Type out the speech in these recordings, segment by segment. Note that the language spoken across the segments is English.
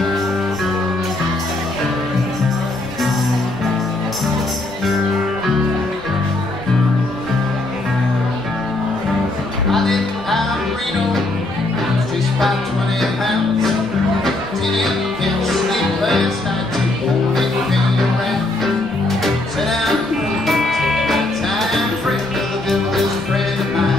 I did Reno, she's about 20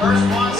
First one,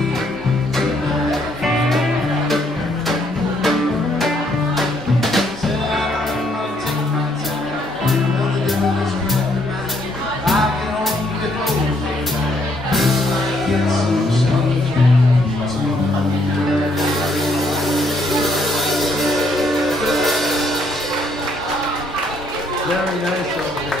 very nice over there.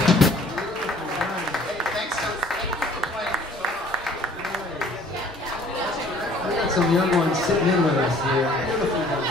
We got some young ones sitting in with us here. Beautiful ones.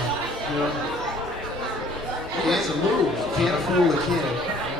You have to move. Can't fool a kid.